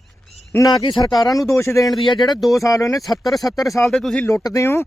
ਨਾ ਕਿ ਸਰਕਾਰਾਂ ਨੂੰ ਦੋਸ਼ ਦੇਣ ਦੀ ਆ, ਜਿਹੜੇ 2 ਸਾਲ ਹੋਏ ਨੇ 70 70 ਸਾਲ ਦੇ ਤੁਸੀਂ ਲੁੱਟਦੇ ਹੋ।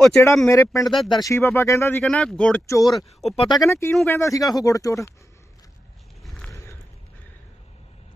ਉਹ ਜਿਹੜਾ ਮੇਰੇ ਪਿੰਡ ਦਾ ਦਰਸ਼ੀ ਬਾਬਾ ਕਹਿੰਦਾ ਸੀ ਕਹਿੰਦਾ ਗੁੜ ਚੋਰ, ਉਹ ਪਤਾ ਕਹਿੰਦਾ ਕਿਹਨੂੰ ਕਹਿੰਦਾ ਸੀਗਾ ਉਹ ਗੁੜ ਚੋਰ?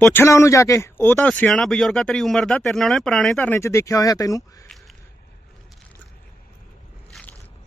ਪੁੱਛ ਲਾ ਉਹਨੂੰ ਜਾ ਕੇ। ਉਹ ਤਾਂ ਸਿਆਣਾ ਬਜ਼ੁਰਗ ਆ, ਤੇਰੀ ਉਮਰ ਦਾ। ਤੇਰੇ ਨਾਲ ਉਹਨੇ ਪੁਰਾਣੇ ਧਰਨੇ 'ਚ ਦੇਖਿਆ ਹੋਇਆ ਤੈਨੂੰ।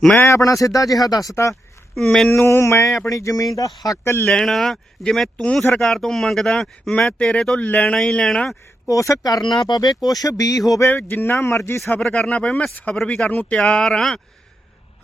ਮੈਂ ਆਪਣਾ ਸਿੱਧਾ ਜਿਹਾ ਦੱਸਤਾ, ਮੈਨੂੰ, ਮੈਂ ਆਪਣੀ ਜ਼ਮੀਨ ਦਾ ਹੱਕ ਲੈਣਾ, ਜਿਵੇਂ ਤੂੰ ਸਰਕਾਰ ਤੋਂ ਮੰਗਦਾ, ਮੈਂ ਤੇਰੇ ਤੋਂ ਲੈਣਾ ਹੀ ਲੈਣਾ। ਕੁਛ ਕਰਨਾ ਪਵੇ, ਕੁਛ ਵੀ ਹੋਵੇ, ਜਿੰਨਾ ਮਰਜ਼ੀ ਸਬਰ ਕਰਨਾ ਪਵੇ, ਮੈਂ ਸਬਰ ਵੀ ਕਰਨ ਨੂੰ ਤਿਆਰ ਆ।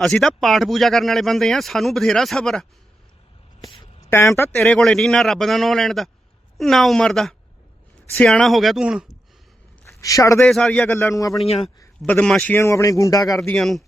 ਅਸੀਂ ਤਾਂ ਪਾਠ ਪੂਜਾ ਕਰਨ ਵਾਲੇ ਬੰਦੇ ਆ, ਸਾਨੂੰ ਬਥੇਰਾ ਸਬਰ ਆ। ਟਾਈਮ ਤਾਂ ਤੇਰੇ ਕੋਲੇ ਨਹੀਂ, ਨਾ ਰੱਬ ਦਾ ਨਾਮ ਲੈਣ ਦਾ। ਨਾ ਉਮਰ ਦਾ। ਸਿਆਣਾ ਹੋ ਗਿਆ ਤੂੰ ਹੁਣ। ਛੱਡ ਦੇ ਸਾਰੀਆਂ ਗੱਲਾਂ ਨੂੰ ਆਪਣੀਆਂ, ਬਦਮਾਸ਼ੀਆਂ ਨੂੰ, ਆਪਣੇ ਗੁੰਡਾ ਕਰਦੀਆਂ ਨੂੰ।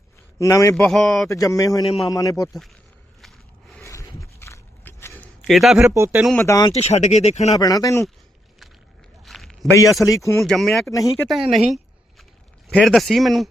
ਨਵੇਂ ਬਹੁਤ ਜੰਮੇ ਹੋਏ ਨੇ ਮਾਮਾ ਨੇ ਪੁੱਤ। ਇਹ ਤਾਂ ਫਿਰ ਪੋਤੇ ਨੂੰ ਮੈਦਾਨ 'ਚ ਛੱਡ ਕੇ ਦੇਖਣਾ ਪੈਣਾ ਤੈਨੂੰ। ਬਈ ਅਸਲੀ ਖੂਨ ਜੰਮਿਆ ਕਿ ਨਹੀਂ ਕਿਤੇ? ਨਹੀਂ। ਫਿਰ ਦੱਸੀ ਮੈਨੂੰ।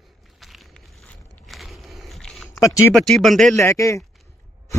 25 25 ਬੰਦੇ ਲੈ ਕੇ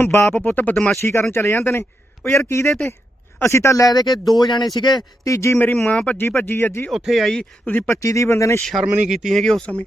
ਬਾਪ ਪੁੱਤ ਬਦਮਾਸ਼ੀ ਕਰਨ ਚਲੇ ਜਾਂਦੇ ਨੇ। ਉਹ ਯਾਰ ਕਿਹਦੇ ਤੇ? ਅਸੀਂ ਤਾਂ ਲੈ ਦੇ ਕੇ ਦੋ ਜਾਣੇ ਸੀਗੇ, ਤੀਜੀ ਮੇਰੀ ਮਾਂ ਭੱਜੀ ਭੱਜੀ ਅੱਜੀ ਉੱਥੇ ਆਈ। ਤੁਸੀਂ 25 ਦੀ ਬੰਦੇ ਨੇ ਸ਼ਰਮ ਨਹੀਂ ਕੀਤੀ ਹੈਗੀ ਉਸ ਸਮੇਂ।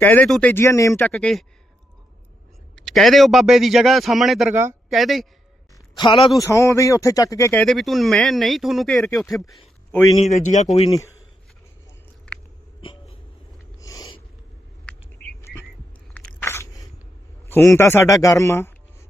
ਕਹਦੇ ਤੂੰ ਤੇਜੀਆ ਨੇਮ ਚੱਕ ਕੇ। ਕਹਦੇ ਉਹ ਬਾਬੇ ਦੀ ਜਗ੍ਹਾ ਸਾਹਮਣੇ ਦਰਗਾਹ ਕਹਦੇ ਖਾਲਾ ਤੂੰ ਸੌਂ ਦੀ ਉੱਥੇ ਚੱਕ ਕੇ ਕਹਦੇ ਵੀ ਤੂੰ ਮੈਂ ਨਹੀਂ ਤੁਹਾਨੂੰ ਘੇਰ ਕੇ ਉੱਥੇ। ਕੋਈ ਨਹੀਂ ਤੇਜੀਆ, ਕੋਈ ਨਹੀਂ। ਖੂਨ ਤਾਂ ਸਾਡਾ ਗਰਮ ਆ,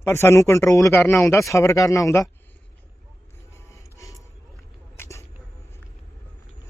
ਪਰ ਸਾਨੂੰ ਕੰਟਰੋਲ ਕਰਨਾ ਆਉਂਦਾ, ਸਬਰ ਕਰਨਾ ਆਉਂਦਾ।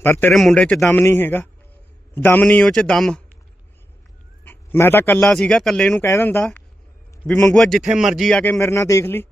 ਪਰ ਤੇਰੇ ਮੁੰਡੇ 'ਚ ਦਮ ਨਹੀਂ ਹੈਗਾ। ਦਮ ਨਹੀਂ ਉਹ 'ਚ, ਦਮ। ਮੈਂ ਤਾਂ ਕੱਲਾ ਸੀਗਾ ਕੱਲੇ ਨੂੰ ਕਹਿ ਦਿੰਦਾ ਵੀ ਮੰਗੂਆ ਜਿੱਥੇ ਮਰਜ਼ੀ ਆ ਕੇ ਮੇਰੇ ਨਾਲ ਦੇਖ ਲਈ।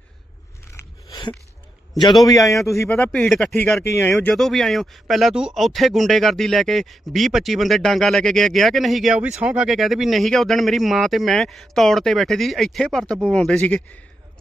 ਜਦੋਂ ਵੀ ਆਏ ਆ, ਤੁਸੀਂ ਪਤਾ ਭੀੜ ਇਕੱਠੀ ਕਰਕੇ ਹੀ ਆਏ ਹੋ। ਜਦੋਂ ਵੀ ਆਏ ਹੋ, ਪਹਿਲਾਂ ਤੂੰ ਉੱਥੇ ਗੁੰਡੇਗਰਦੀ ਲੈ ਕੇ 20 25 ਬੰਦੇ ਡਾਂਗਾ ਲੈ ਕੇ ਗਿਆ ਗਿਆ ਕਿ ਨਹੀਂ ਗਿਆ? ਉਹ ਵੀ ਸੌਂ ਖਾ ਕੇ ਕਹਦੇ ਵੀ ਨਹੀਂ ਗਿਆ। ਉਦੋਂ ਮੇਰੀ ਮਾਂ ਤੇ ਮੈਂ ਤੌੜ ਤੇ ਬੈਠੇ ਸੀ, ਇੱਥੇ ਪਰਤ ਪਵਾਉਂਦੇ ਸੀਗੇ।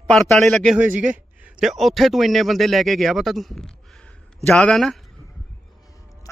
ਪਰਤ ਵਾਲੇ ਲੱਗੇ ਹੋਏ ਸੀਗੇ। ਤੇ ਉੱਥੇ ਤੂੰ ਇੰਨੇ ਬੰਦੇ ਲੈ ਕੇ ਗਿਆ ਪਤਾ ਤੂੰ? ਜ਼ਿਆਦਾ ਨਾ?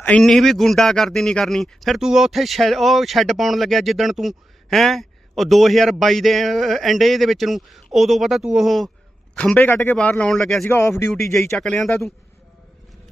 ਇੰਨੀ ਵੀ ਗੁੰਡਾਗਰਦੀ ਨਹੀਂ ਕਰਨੀ। ਫਿਰ ਤੂੰ ਉੱਥੇ ਸ਼ੈ- ਉਹ ਸ਼ੈੱਡ ਪਾਉਣ ਲੱਗਿਆ ਜਿੱਦਣ ਤੂੰ, ਹੈ? ਉਹ 2022 ਦੇ ਐਂਡੇ ਦੇ ਵਿੱਚ ਨੂੰ। ਉਦੋਂ ਪਤਾ ਤੂੰ ਉਹ ਖੰਬੇ ਕੱਢ ਕੇ ਬਾਹਰ ਲਾਉਣ ਲੱਗਿਆ ਸੀਗਾ ਆਫ ਡਿਊਟੀ ਜਈ ਚੱਕ ਲਿਆਂਦਾ ਤੂੰ।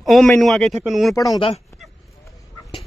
ਉਹ ਮੈਨੂੰ ਆ ਕੇ ਇੱਥੇ ਕਾਨੂੰਨ ਪੜਾਉਂਦਾ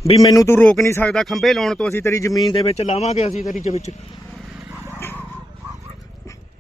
ਵੀ ਮੈਨੂੰ ਤੂੰ ਰੋਕ ਨਹੀਂ ਸਕਦਾ ਖੰਬੇ ਲਾਉਣ ਤੋਂ ਅਸੀਂ ਤੇਰੀ ਜ਼ਮੀਨ ਦੇ ਵਿੱਚ ਲਾਵਾਂਗੇ, ਅਸੀਂ ਤੇਰੀ ਚ ਵਿੱਚ।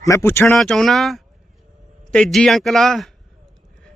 ਮੈਂ ਪੁੱਛਣਾ ਚਾਹੁੰਨਾ, ਤੇਜੀ ਅੰਕਲਾ,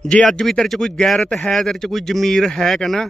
ਜੇ ਅੱਜ ਵੀ ਤੇਰੇ ਚ ਕੋਈ ਗੈਰਤ ਹੈ, ਤੇਰੇ ਚ ਕੋਈ ਜ਼ਮੀਰ ਹੈ ਕਹਣਾ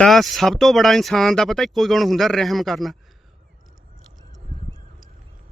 ਤਾਂ ਸਭ ਤੋਂ ਬੜਾ ਇਨਸਾਨ ਦਾ ਪਤਾ ਇੱਕੋ ਹੀ ਗੁਣ ਹੁੰਦਾ, ਰਹਿਮ ਕਰਨਾ।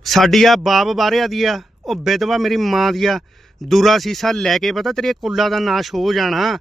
ਸਾਡੀ ਆ ਬਾਪ ਬਾਰਿਆ ਦੀ ਆ, ਉਹ ਵਿਧਵਾ ਮੇਰੀ ਮਾਂ ਦੀ ਆ, ਦੂਰਾ ਸੀਸਾ ਲੈ ਕੇ ਪਤਾ ਤੇਰੀ ਕੁੱਲਾ ਦਾ ਨਾਸ਼ ਹੋ ਜਾਣਾ।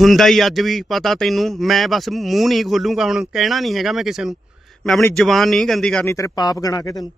ਹੁੰਦਾ ਹੀ ਅੱਜ ਵੀ, ਪਤਾ ਤੈਨੂੰ, ਮੈਂ ਬਸ ਮੂੰਹ ਨਹੀਂ ਖੋਲੂੰਗਾ ਹੁਣ, ਕਹਿਣਾ ਨਹੀਂ ਹੈਗਾ ਮੈਂ ਕਿਸੇ ਨੂੰ। ਮੈਂ ਆਪਣੀ ਜ਼ੁਬਾਨ ਨਹੀਂ ਗੰਦੀ ਕਰਨੀ, ਤੇਰੇ ਪਾਪ ਗਣਾ ਕੇ ਤੈਨੂੰ।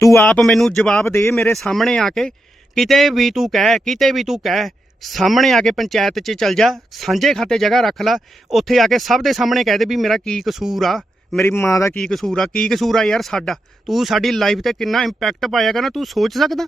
ਤੂੰ ਆਪ ਮੈਨੂੰ ਜਵਾਬ ਦੇ ਮੇਰੇ ਸਾਹਮਣੇ ਆ ਕੇ, ਕਿਤੇ ਵੀ ਤੂੰ ਕਹਿ, ਕਿਤੇ ਵੀ ਤੂੰ ਕਹਿ ਸਾਹਮਣੇ ਆ ਕੇ ਪੰਚਾਇਤ 'ਚ ਚਲ ਜਾ, ਸਾਂਝੇ ਖਾਤੇ ਜਗ੍ਹਾ ਰੱਖ ਲੈ, ਉੱਥੇ ਆ ਕੇ ਸਭ ਦੇ ਸਾਹਮਣੇ ਕਹਿ ਦੇ ਵੀ ਮੇਰਾ ਕੀ ਕਸੂਰ ਆ, ਮੇਰੀ ਮਾਂ ਦਾ ਕੀ ਕਸੂਰ ਆ, ਕੀ ਕਸੂਰ ਆ ਯਾਰ ਸਾਡਾ, ਤੂੰ ਸਾਡੀ ਲਾਈਫ ਤੇ ਕਿੰਨਾ ਇੰਪੈਕਟ ਪਾਇਆ ਕਰਨਾ, ਤੂੰ ਸੋਚ ਸਕਦਾ?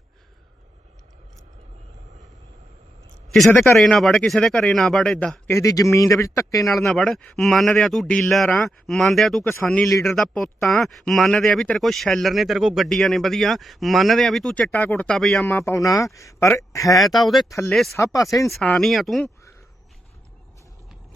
ਕਿਸੇ ਦੇ ਘਰੇ ਨਾ ਵੜ, ਕਿਸੇ ਦੇ ਘਰੇ ਨਾ ਵੜ ਇਦਾਂ ਕਿਸੇ ਦੀ ਜ਼ਮੀਨ ਦੇ ਵਿੱਚ ਧੱਕੇ ਨਾਲ ਨਾ ਵੜ। ਮੰਨਦੇ ਆ ਤੂੰ ਡੀਲਰ ਆ ਮੰਨਦੇ ਆ ਤੂੰ ਕਿਸਾਨੀ ਲੀਡਰ ਦਾ ਪੁੱਤ ਆ ਮੰਨਦੇ ਆ ਵੀ ਤੇਰੇ ਕੋਲ ਸ਼ੈਲਰ ਨੇ, ਤੇਰੇ ਕੋਲ ਗੱਡੀਆਂ ਨੇ ਵਧੀਆ। ਮੰਨਦੇ ਆ ਵੀ ਤੂੰ ਚਿੱਟਾ ਕੁੜਤਾ ਪਜਾਮਾ ਪਾਉਣਾ। ਪਰ ਹੈ ਤਾਂ ਉਹਦੇ ਥੱਲੇ ਸਭ ਪਾਸੇ ਇਨਸਾਨ ਹੀ ਆ ਤੂੰ।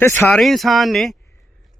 ਤੇ ਸਾਰੇ ਇਨਸਾਨ ਨੇ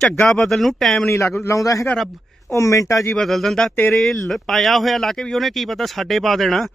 ਝੱਗਾ ਬਦਲ ਨੂੰ ਟਾਈਮ ਨਹੀਂ ਲੱਗ, ਲਾਉਂਦਾ ਹੈਗਾ ਰੱਬ। ਉਹ ਮਿੰਟਾਂ 'ਚ ਹੀ ਬਦਲ ਦਿੰਦਾ। ਤੇਰੇ ਲ- ਪਾਇਆ ਹੋਇਆ ਲਾ ਕੇ ਵੀ ਉਹਨੇ ਕੀ ਪਤਾ ਸਾਡੇ ਪਾ ਦੇਣਾ।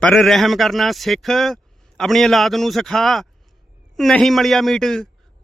ਪਰ ਰਹਿਮ ਕਰਨਾ ਸਿੱਖ ਆਪਣੀ ਔਲਾਦ ਨੂੰ ਸਿਖਾ। ਨਹੀਂ ਮਲਿਆ ਮੀਟ।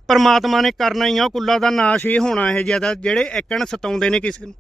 ਪਰਮਾਤਮਾ ਨੇ ਕਰਨਾ ਹੀ ਆ, ਉਹ ਕੁੱਲਾ ਦਾ ਨਾਸ਼ ਹੀ ਹੋਣਾ ਇਹ ਜ਼ਿਆਦਾ ਜਿਹੜੇ ਇੱਕਣ ਸਤਾਉਂਦੇ ਨੇ ਕਿਸੇ ਨੂੰ।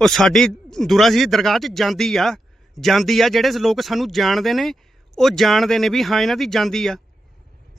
ਉਹ ਸਾਡੀ ਦੁਰਾ ਸੀ ਦਰਗਾਹ 'ਚ ਜਾਂਦੀ ਆ ਜਾਂਦੀ ਆ, ਜਿਹੜੇ ਲੋਕ ਸਾਨੂੰ ਜਾਣਦੇ ਨੇ, ਉਹ ਜਾਣਦੇ ਨੇ ਵੀ ਹਾਂ, ਇਹਨਾਂ ਦੀ ਜਾਂਦੀ ਆ।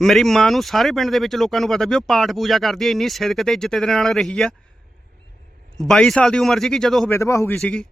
ਮੇਰੀ ਮਾਂ ਨੂੰ ਸਾਰੇ ਪਿੰਡ ਦੇ ਵਿੱਚ ਲੋਕਾਂ ਨੂੰ ਪਤਾ ਵੀ ਉਹ ਪਾਠ ਪੂਜਾ ਕਰਦੀ ਹੈ ਇੰਨੀ ਸਿਦਕ ਤੇ ਇੱਜ਼ਤ ਦੇ ਨਾਲ ਰਹੀ ਆ। 22 ਸਾਲ ਦੀ ਉਮਰ ਸੀ ਜਦੋਂ ਉਹ ਵਿਧਵਾ ਹੋ ਗਈ ਸੀਗੀ।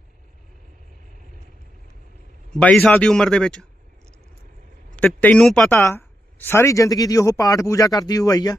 22 ਸਾਲ ਦੀ ਉਮਰ ਦੇ ਵਿੱਚ। ਤੇ ਤੈਨੂੰ ਪਤਾ, ਸਾਰੀ ਜ਼ਿੰਦਗੀ ਦੀ ਉਹ ਪਾਠ ਪੂਜਾ ਕਰਦੀ ਹੋਈ ਆਈ ਆ।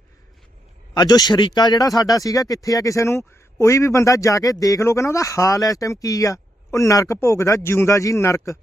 ਅੱਜ ਉਹ ਸ਼ਰੀਕਾ ਜਿਹੜਾ ਸਾਡਾ ਸੀਗਾ, ਕਿੱਥੇ ਆ ਕਿਸੇ ਨੂੰ, ਕੋਈ ਵੀ ਬੰਦਾ ਜਾ ਕੇ ਦੇਖ ਲੋਗੇ ਨਾ, ਉਹਦਾ ਹਾਲ ਇਸ ਟਾਈਮ ਕੀ ਆ। ਉਹ ਨਰਕ ਭੋਗਦਾ, ਜਿਉਂਦਾ ਜੀ ਨਰਕ।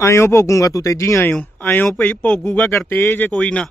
ਆਇਓ ਭੋਗੂਗਾ ਤੂੰ ਤੇਜੀ ਆਇਓ ਆਇਓ ਭਈ ਭੋਗੂਗਾ ਗਰਤੇ ਜੇ ਕੋਈ ਨਾ।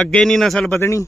ਅੱਗੇ ਨਹੀਂ ਨਸਲ ਵਧਣੀ।